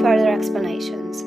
further explanations.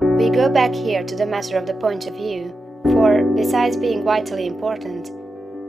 We go back here to the matter of the point of view, for, besides being vitally important,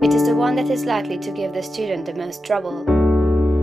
it is the one that is likely to give the student the most trouble.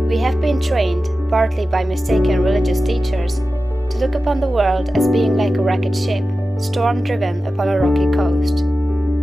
We have been trained, partly by mistaken religious teachers, to look upon the world as being like a wrecked ship, storm driven upon a rocky coast.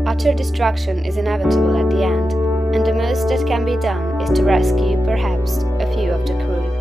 Utter destruction is inevitable at the end, and the most that can be done is to rescue, perhaps, a few of the crew.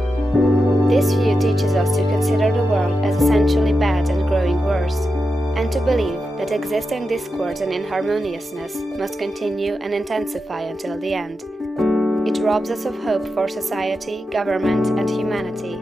This view teaches us to consider the world as essentially bad and growing worse, and to believe that existing discord and inharmoniousness must continue and intensify until the end. It robs us of hope for society, government, and humanity,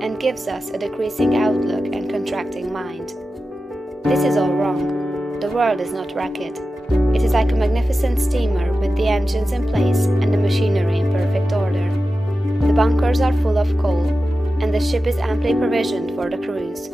and gives us a decreasing outlook and contracting mind. This is all wrong. The world is not wrecked. It is like a magnificent steamer with the engines in place and the machinery in perfect order. The bunkers are full of coal, and the ship is amply provisioned for the cruise.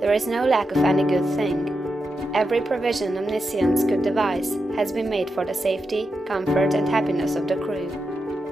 There is no lack of any good thing. Every provision omniscience could devise has been made for the safety, comfort, and happiness of the crew.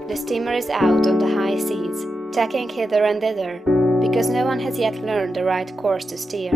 The steamer is out on the high seas, tacking hither and thither, because no one has yet learned the right course to steer.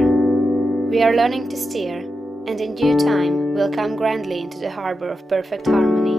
We are learning to steer, and in due time will come grandly into the harbor of perfect harmony.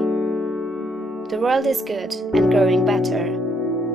The world is good and growing better.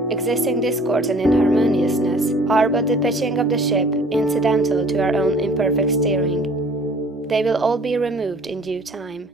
Existing discords and inharmoniousness are but the pitching of the ship incidental to our own imperfect steering. They will all be removed in due time.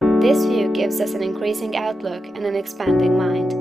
This view gives us an increasing outlook and an expanding mind.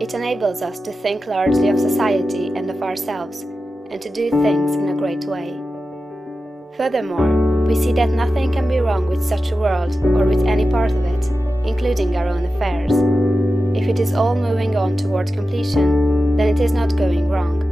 It enables us to think largely of society and of ourselves, and to do things in a great way. Furthermore, we see that nothing can be wrong with such a world or with any part of it, including our own affairs. If it is all moving on toward completion, then it is not going wrong.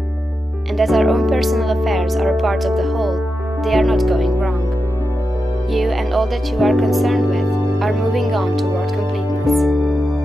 And as our own personal affairs are a part of the whole, they are not going wrong. You and all that you are concerned with are moving on toward completeness.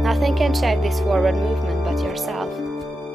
Nothing can check this forward movement but yourself,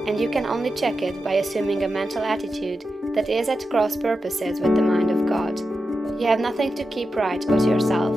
and you can only check it by assuming a mental attitude that is at cross purposes with the mind of God. You have nothing to keep right but yourself.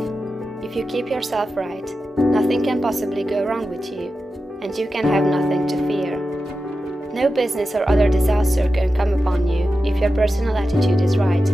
If you keep yourself right, nothing can possibly go wrong with you, and you can have nothing to fear. No business or other disaster can come upon you if your personal attitude is right,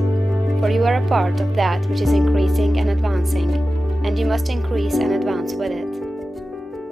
for you are a part of that which is increasing and advancing, and you must increase and advance with it.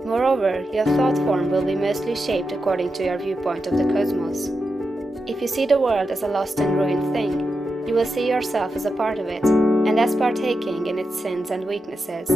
Moreover, your thought form will be mostly shaped according to your viewpoint of the cosmos. If you see the world as a lost and ruined thing, you will see yourself as a part of it, and as partaking in its sins and weaknesses.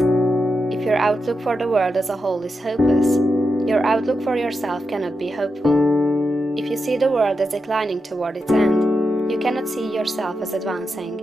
If your outlook for the world as a whole is hopeless, your outlook for yourself cannot be hopeful. If you see the world as declining toward its end, you cannot see yourself as advancing.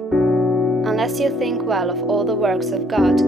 Unless you think well of all the works of God,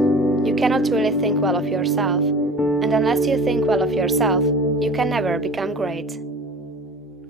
you cannot really think well of yourself, and unless you think well of yourself, you can never become great.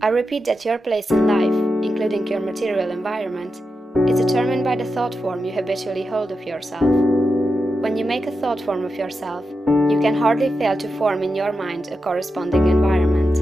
I repeat that your place in life, including your material environment, is determined by the thought form you habitually hold of yourself. When you make a thought form of yourself, you can hardly fail to form in your mind a corresponding environment.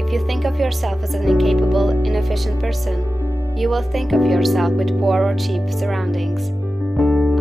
If you think of yourself as an incapable, inefficient person, you will think of yourself with poor or cheap surroundings.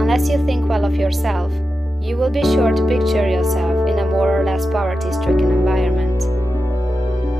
Unless you think well of yourself, you will be sure to picture yourself in a more or less poverty stricken environment.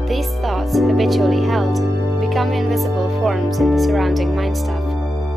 These thoughts, habitually held, become invisible forms in the surrounding mind stuff,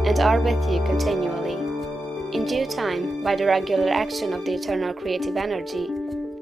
and are with you continually. In due time, by the regular action of the eternal creative energy,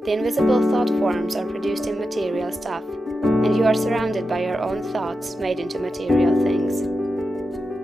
the invisible thought forms are produced in material stuff, and you are surrounded by your own thoughts made into material things.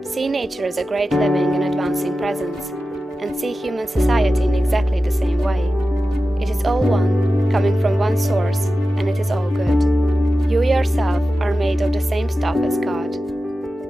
See nature as a great living and advancing presence, and see human society in exactly the same way. It is all one, coming from one source, and it is all good. You yourself are made of the same stuff as God.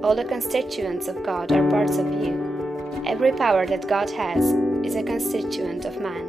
All the constituents of God are parts of you. Every power that God has is a constituent of man.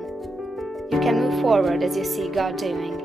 You can move forward as you see God doing.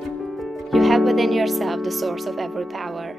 You have within yourself the source of every power.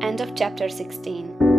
End of chapter 16.